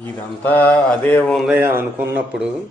ఇదంతా అదే ఉంది అని అనుకున్నప్పుడు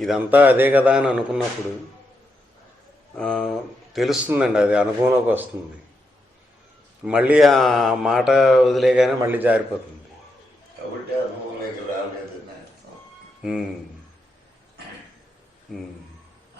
ఇదంతా అదే కదా అని అనుకున్నప్పుడు తెలుస్తుందండి అది అనుభవంలోకి వస్తుంది. మళ్ళీ ఆ మాట వదిలేగానే మళ్ళీ జారిపోతుంది. కాబట్టి అనుభవంలోకి రాలేదు.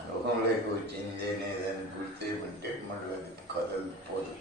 అనుభవంలోకి వచ్చింది అనేదాన్ని గుర్తేమంటే మళ్ళీ అది కదలిపోదు.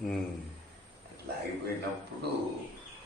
ఉమ్. అట్లా ఆగిపోయినప్పుడు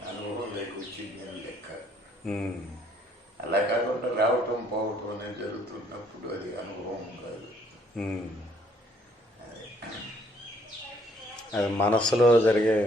అనుభవంలోకి వచ్చింది అని లెక్క. అలా కాకుండా రావటం పోవటం అనేది జరుగుతున్నప్పుడు అది అనుభవం కాదు. అది మనస్సులో జరిగే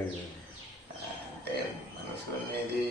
అంటే మనసు అనేది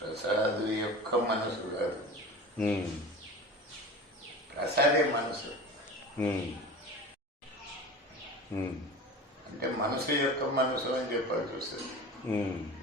ప్రసాద్ యొక్క మనసు కాదు. ప్రసాదే మనసు. అంటే మనసు యొక్క మనసు అని చెప్పాల్సి వస్తుంది.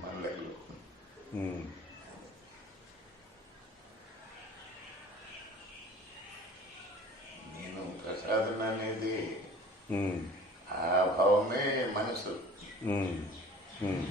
మన. నేను ప్రసాదం అనేది. ఆ భావమే మనసు.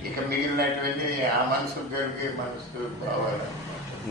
ఇక మిగిలినటువంటి ఆ మనసు కలిగే మనసు భావాలన్నమాట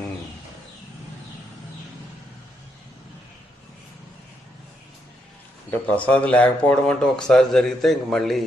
అంటే ప్రసాద్ లేకపోవడం అంటే ఒకసారి జరిగితే ఇంక మళ్ళీ.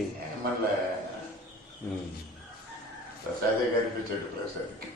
ప్రసాదే కనిపించాడు ప్రసాద్కి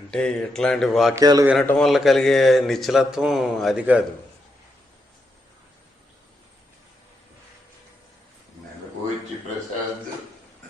అంటే ఇట్లాంటి వాక్యాలు వినటం వల్ల కలిగే నిశ్చలత్వం అది కాదు మెలకు వచ్చి ప్రసాద్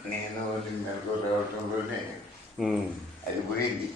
నేను మెలకు రావటంలోనే. అది పోయింది.